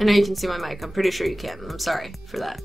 I know you can see my mic. I'm pretty sure you can. I'm sorry for that.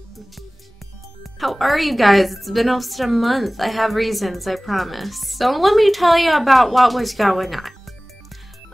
How are you guys? It's been almost a month. I have reasons, I promise. So let me tell you about what was going on.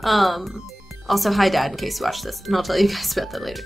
Um, also, hi dad, in case you watch this, and I'll tell you guys about that later.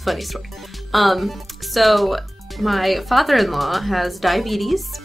Funny story. Um, so my father-in-law has diabetes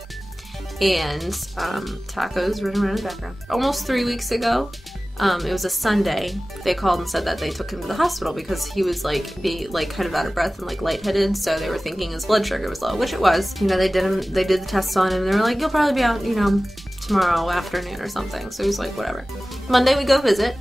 and um, tacos running around in the background. Almost three weeks ago, um, it was a Sunday. They called and said that they took him to the hospital because he was like be like kind of out of breath and like lightheaded. So they were thinking his blood sugar was low, which it was. You know, they did him. They did the tests on him. And they were like, "You'll probably be out, you know, tomorrow afternoon or something." So he's like, "Whatever." Monday we go visit,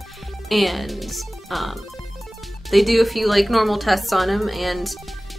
and um, they do a few like normal tests on him, and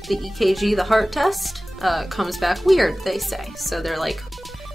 the EKG, the heart test, uh, comes back weird. They say so. They're like,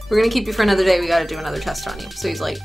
"We're gonna keep you for another day. We got to do another test on you." So he's like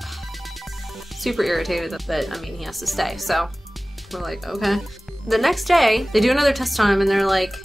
super irritated, but I mean, he has to stay. So we're like, okay. The next day, they do another test on him and they're like,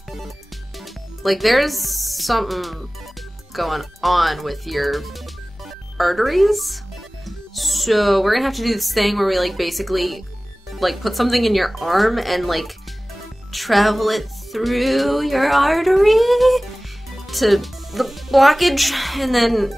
like, there's something going on with your arteries. So we're gonna have to do this thing where we like basically like put something in your arm and like travel it through your artery to the blockage and then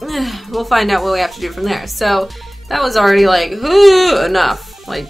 we'll find out what we have to do from there. So that was already like enough. Like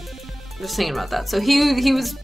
just thinking about that. So he he was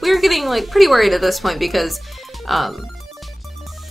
we were getting like pretty worried at this point because um,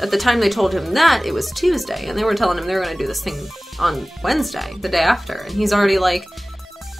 at the time they told him that it was Tuesday and they were telling him they were going to do this thing on Wednesday, the day after, and he's already like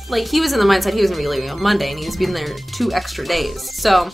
like he was in the mindset he was going to be leaving on Monday and he's been there two extra days. So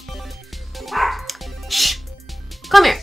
shh, come here,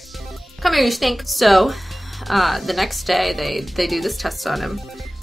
come here, you stink. So uh, the next day they they do this test on him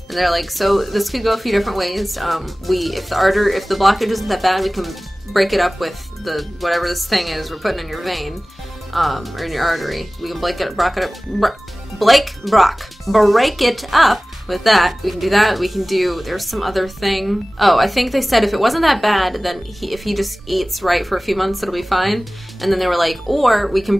and they're like, so this could go a few different ways. Um, we, if the artery, if the blockage isn't that bad, we can break it up with the whatever this thing is we're putting in your vein, um, or in your artery. We can break it, break it up, Blake Brock, break it up with that. We can do that. We can do. There's some other thing. Oh, I think they said if it wasn't that bad, then he, if he just eats right for a few months, it'll be fine. And then they were like, or we can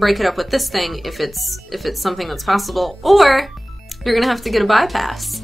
break it up with this thing if it's if it's something that's possible, or you're gonna have to get a bypass.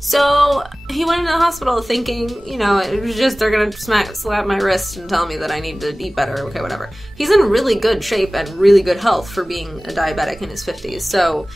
So he went into the hospital thinking, you know, it was just they're gonna smack slap my wrist and tell me that I need to eat better. Okay, whatever. He's in really good shape and really good health for being a diabetic in his fifties. So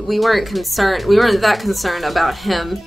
we weren't concerned. We weren't that concerned about him,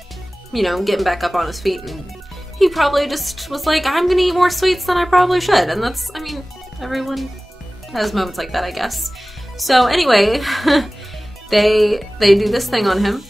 you know, getting back up on his feet. And he probably just was like, I'm gonna eat more sweets than I probably should. And that's, I mean, everyone has moments like that, I guess. So anyway, they they do this thing on him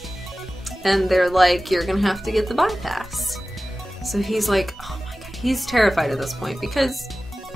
and they're like, you're gonna have to get the bypass. So he's like, oh my god, he's terrified at this point because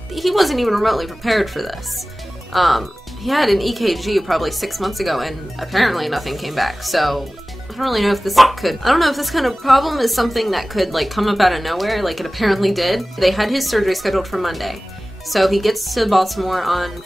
he wasn't even remotely prepared for this. Um, he had an EKG probably six months ago and apparently nothing came back, so I don't really know if this could, I don't know if this kind of problem is something that could like come up out of nowhere, like it apparently did. They had his surgery scheduled for Monday. So he gets to Baltimore on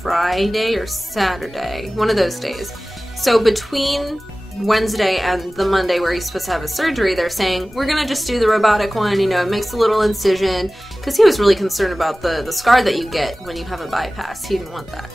Friday or Saturday, one of those days. So between Wednesday and the Monday where he's supposed to have his surgery, they're saying, we're gonna just do the robotic one, you know, it makes a little incision. Because he was really concerned about the, the scar that you get when you have a bypass. He didn't want that.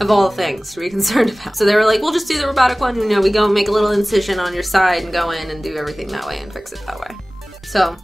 Of all things to be concerned about. So they were like, we'll just do the robotic one, you know, we go make a little incision on your side and go in and do everything that way and fix it that way. So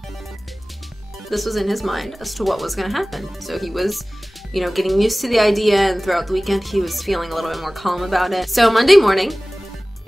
this was in his mind as to what was gonna happen. So he was you know, getting used to the idea, and throughout the weekend, he was feeling a little bit more calm about it. So Monday morning,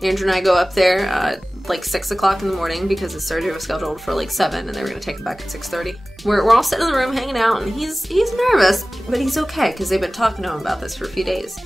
Andrew and I go up there at like 6 o'clock in the morning because his surgery was scheduled for like 7 and they were to take him back at 6.30. We're, we're all sitting in the room hanging out and he's, he's nervous, but he's okay because they've been talking to him about this for a few days.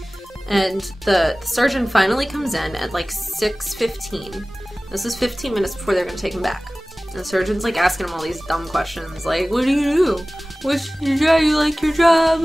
And the, the surgeon finally comes in at like 6.15. This is 15 minutes before they're to take him back. And the surgeon's like asking him all these dumb questions like, what do you do? What's your job? You like your job?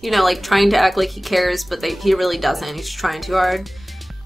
You know, like trying to act like he cares, but they, he really doesn't. He's trying too hard.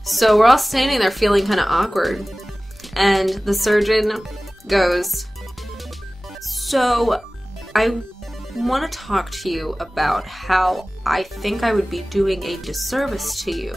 So we're all standing there feeling kind of awkward. And the surgeon goes, So I want to talk to you about how I think I would be doing a disservice to you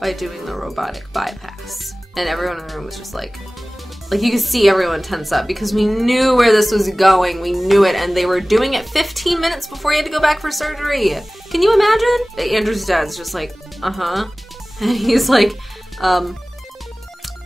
by doing the robotic bypass. And everyone in the room was just like, like you could see everyone tense up because we knew where this was going. We knew it, and they were doing it 15 minutes before he had to go back for surgery. Can you imagine? Andrew's dad's just like, uh huh. And he's like, um,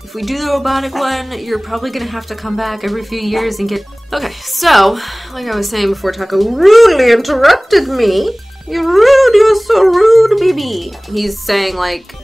if we do the robotic one, you're probably gonna have to come back every few years and get Okay, so, like I was saying before Taco rudely interrupted me. You're rude, you're so rude, baby. He's saying, like,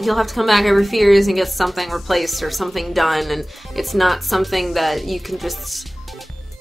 you'll have to come back every few years and get something replaced or something done, and it's not something that you can just,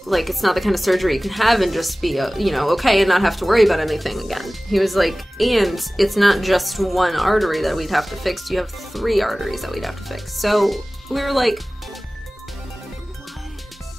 like, it's not the kind of surgery you can have and just be, uh, you know, okay and not have to worry about anything again. He was like, and it's not just one artery that we'd have to fix, you have three arteries that we'd have to fix. So we were like,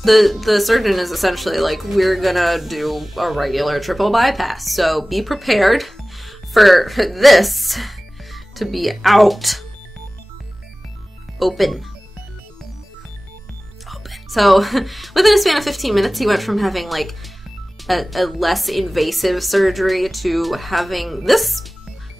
the the surgeon is essentially like we're gonna do a regular triple bypass so be prepared for this to be out open open so within a span of 15 minutes he went from having like a, a less invasive surgery to having this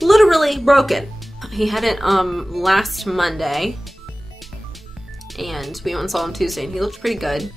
literally broken he had it um last monday and we went and saw him tuesday and he looked pretty good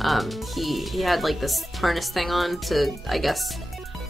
um, he he had like this harness thing on to I guess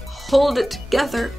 hold it together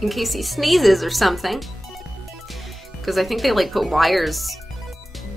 in case he sneezes or something. Because I think they like put wires,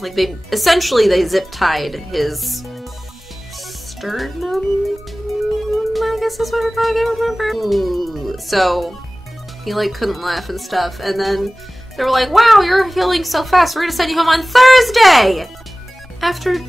like they essentially they zip tied his sternum. I guess that's what I can remember. Ooh, so he like couldn't laugh and stuff, and then they were like, "Wow, you're healing so fast. We're gonna send you home on Thursday." After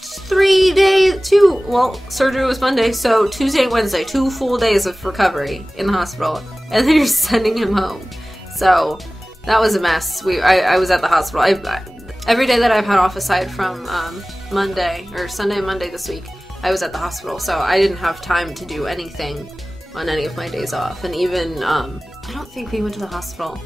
three days, two, well, surgery was Monday, so Tuesday Wednesday, two full days of recovery in the hospital, and then you're sending him home. So that was a mess. We, I, I was at the hospital. I, I, every day that I've had off aside from um, Monday or Sunday and Monday this week, I was at the hospital, so I didn't have time to do anything on any of my days off. And even, um, I don't think we went to the hospital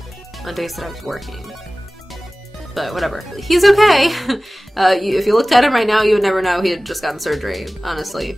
on days that I was working but whatever. He's okay. Uh, you, if you looked at him right now, you would never know he had just gotten surgery, honestly.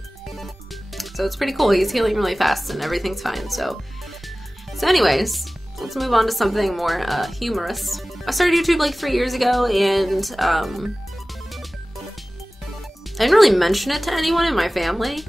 So it's pretty cool. He's healing really fast and everything's fine. So, so anyways, let's move on to something more uh, humorous. I started YouTube like three years ago, and um, I didn't really mention it to anyone in my family.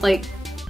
Like,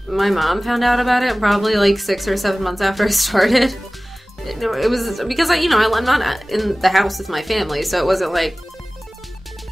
my mom found out about it probably like six or seven months after I started it was because I, you know, I'm not in the house with my family, so it wasn't like,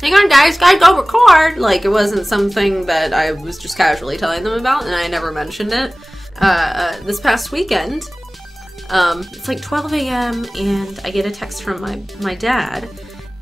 hang on, guys, gotta go record. Like, it wasn't something that I was just casually telling them about, and I never mentioned it. Uh, uh, this past weekend, um, it's like 12 a.m., and I get a text from my my dad,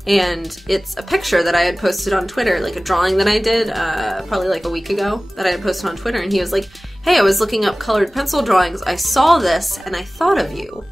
and it's a picture that I had posted on Twitter, like a drawing that I did uh, probably like a week ago that I had posted on Twitter, and he was like, "Hey, I was looking up colored pencil drawings. I saw this, and I thought of you."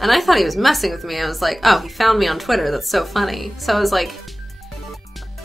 And I thought he was messing with me. I was like, oh, he found me on Twitter. That's so funny. So I was like,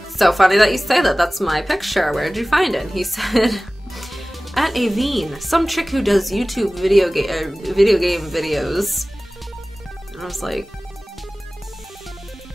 so funny that you say that. That's my picture. Where did you find it? And he said, at Aevynne, some chick who does YouTube video, uh, video game videos. And I was like,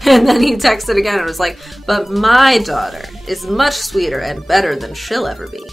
and then he texted again and was like, but my daughter is much sweeter and better than she'll ever be.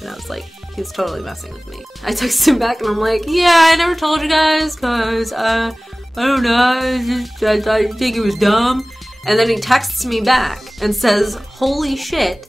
And I was like, he's totally messing with me. I text him back and I'm like, yeah, I never told you guys because, uh, I don't know, I, just, I, I think it was dumb. And then he texts me back and says, holy shit,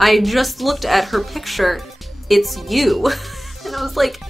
I just looked at her picture. It's you. and I was like,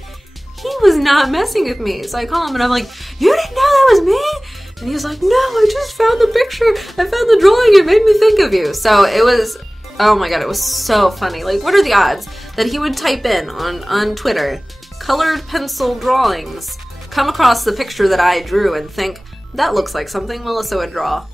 he was not messing with me. So I call him and I'm like, you didn't know that was me? And he was like, no, I just found the picture. I found the drawing. It made me think of you. So it was Oh my god, it was so funny. Like, what are the odds that he would type in on, on Twitter, colored pencil drawings, come across the picture that I drew and think, that looks like something Melissa would draw.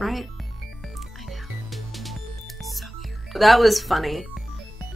Right? I know. So weird. That was funny.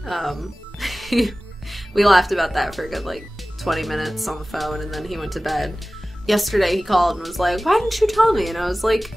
Um, we laughed about that for a good, like, 20 minutes on the phone, and then he went to bed. Yesterday he called and was like, why didn't you tell me? And I was like,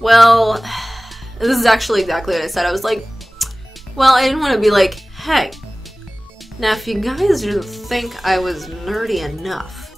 well this is actually exactly what I said. I was like, well, I didn't want to be like, hey, now if you guys didn't think I was nerdy enough,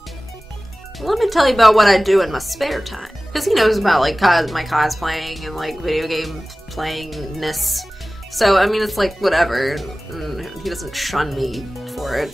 let me tell you about what I do in my spare time. Because he knows about like cos my cosplaying and like video game playingness. So, I mean, it's like whatever. He doesn't shun me for it.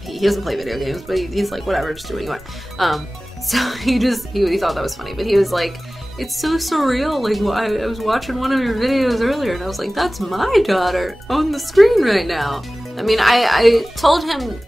He, doesn't play video games, but he, he's like, whatever, just do what you want. Um, so he just, he, he thought that was funny. But he was like, it's so surreal. Like I, I was watching one of your videos earlier, and I was like, "That's my daughter on the screen right now." I mean, I, I told him,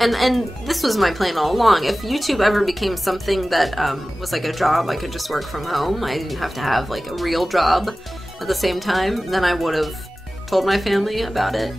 and and this was my plan all along. If YouTube ever became something that um, was like a job, I could just work from home. I didn't have to have like a real job. At the same time, then I would have told my family about it.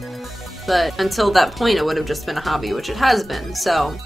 But until that point, it would have just been a hobby, which it has been. So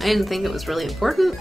I didn't think it was really important.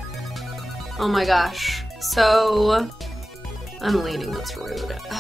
Oh my gosh. So I'm leaning, that's rude.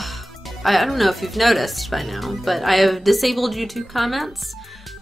I, I don't know if you've noticed by now, but I have disabled YouTube comments.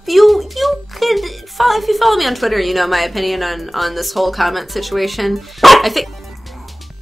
You you could follow if you follow me on Twitter, you know my opinion on on this whole comment situation. I think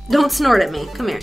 don't snort at me. Come here.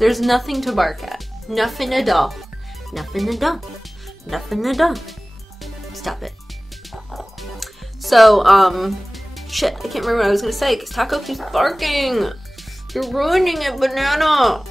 There's nothing to bark at. Nothing at all. Nothing at all. Nothing at all. Stop it. So, um, shit, I can't remember what I was gonna say because Taco keeps barking. You're ruining it, banana.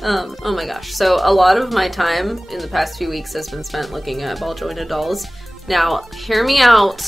Um, oh my gosh. So a lot of my time in the past few weeks has been spent looking at ball jointed dolls. Now, hear me out.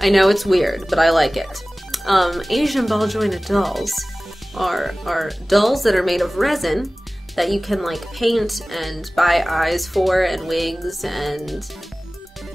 I know it's weird, but I like it. Um, Asian ball jointed dolls are are dolls that are made of resin that you can like paint and buy eyes for and wigs and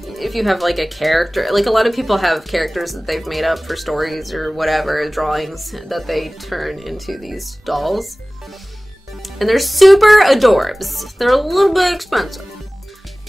if you have like a character like a lot of people have characters that they've made up for stories or whatever drawings that they turn into these dolls and they're super adorbs. They're a little bit expensive,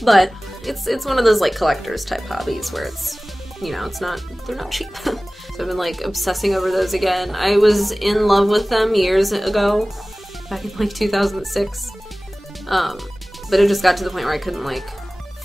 but it's it's one of those like collectors type hobbies where it's you know it's not they're not cheap. so I've been like obsessing over those again. I was in love with them years ago, back in like 2006, um, but it just got to the point where I couldn't like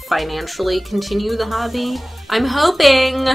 financially continue the hobby. I'm hoping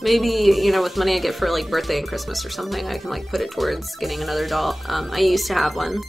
maybe you know with money i get for like birthday and christmas or something i can like put it towards getting another doll. Um, i used to have one.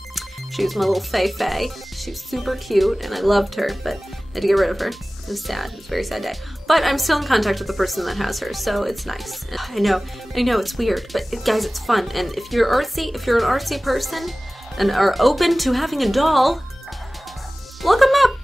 She was my little fei fei. She was super cute and i loved her but i had to get rid of her it was sad. It was a very sad day. But i'm still in contact with the person that has her so it's nice. And i know. I know it's weird but it, guys it's fun. And if you're artsy if you're an artsy person and are open to having a doll look them up.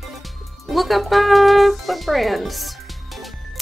Look up uh, what brands.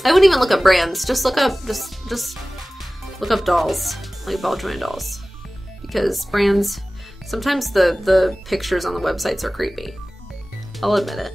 I wouldn't even look up brands. Just look up just just look up dolls, like ball joint dolls, because brands sometimes the the pictures on the websites are creepy. I'll admit it.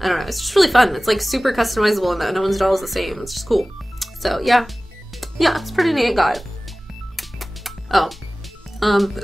I don't know. It's just really fun. It's like super customizable, and no one's doll is the same. It's just cool. So yeah, yeah, it's pretty neat. It. Oh, um,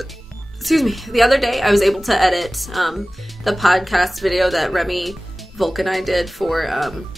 excuse me. The other day, I was able to edit um, the podcast video that Remy Volk and I did for um,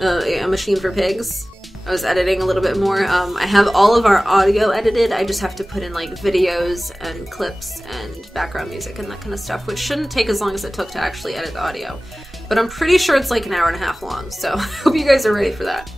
uh, a machine for pigs. I was editing a little bit more. Um, I have all of our audio edited. I just have to put in like videos and clips and background music and that kind of stuff, which shouldn't take as long as it took to actually edit the audio. But I'm pretty sure it's like an hour and a half long, so I hope you guys are ready for that.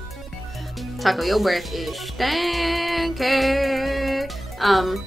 Taco, your is stanky. Um,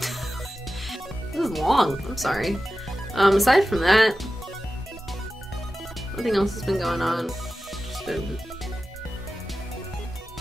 this is long. I'm sorry. Um, aside from that, Nothing else has been going on. Just been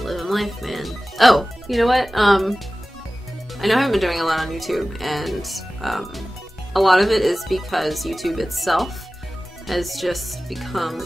living life, man. Oh, you know what? Um, I know I haven't been doing a lot on YouTube, and um, a lot of it is because YouTube itself has just become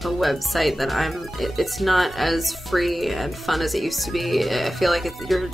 a website that I'm. It, it's not as free and fun as it used to be. I feel like it's, you're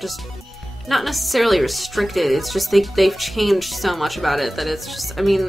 just not necessarily restricted. It's just they they've changed so much about it that it's just. I mean,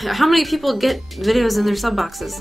how many people get videos in their sub boxes?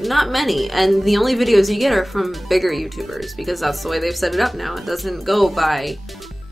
Not many, and the only videos you get are from bigger YouTubers because that's the way they've set it up now. It doesn't go by.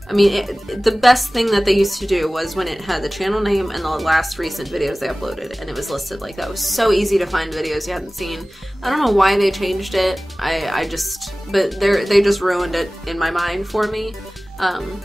I mean, it, the best thing that they used to do was when it had the channel name and the last recent videos they uploaded, and it was listed like that. It was so easy to find videos you hadn't seen. I don't know why they changed it. I, I just, but they they just ruined it in my mind for me. Um,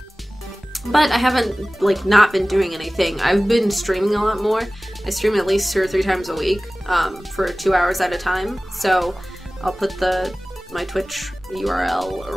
but I haven't like not been doing anything. I've been streaming a lot more. I stream at least two or three times a week um, for two hours at a time. So I'll put the my Twitch URL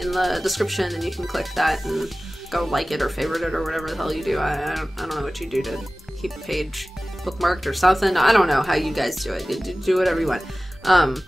in the description, and you can click that and go like it or favorite it or whatever the hell you do. I, I, don't, I don't know what you do to keep the page bookmarked or something. I don't know how you guys do it. Do, do whatever you want. Um,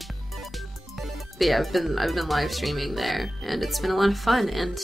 but yeah, I've been I've been live streaming there, and it's been a lot of fun. And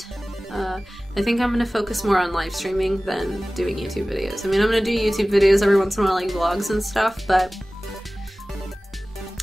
uh, I think I'm gonna focus more on live streaming than doing YouTube videos. I mean, I'm gonna do YouTube videos every once in a while, like vlogs and stuff, but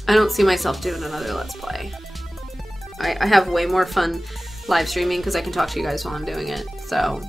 I don't see myself doing another Let's Play. I, I have way more fun live streaming because I can talk to you guys while I'm doing it. So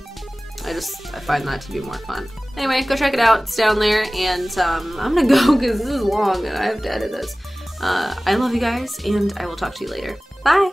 I just I find that to be more fun. Anyway, go check it out. It's down there, and um, I'm gonna go because this is long and I have to edit this. Uh, I love you guys, and I will talk to you later. Bye!